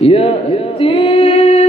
يأتيك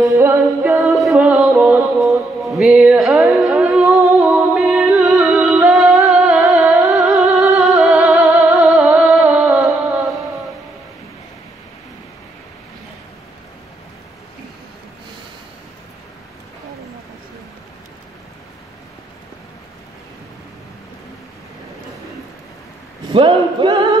Welcome.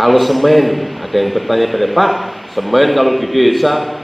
Kalau semen, ada yang bertanya pada Pak, semen kalau di desa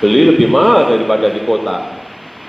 beli lebih mahal daripada di kota.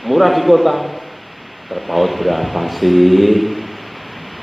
Murah di kota. Terpaut berapa sih?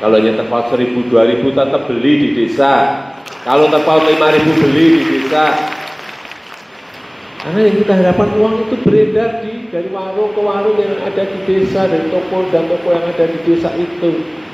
Kalau hanya terpaut seribu, dua ribu tetap beli di desa. Kalau terpaut lima ribu beli di desa. Karena yang kita harapkan uang itu beredar di dari warung ke warung yang ada di desa, dari toko dan toko yang ada di desa itu.